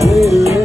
Later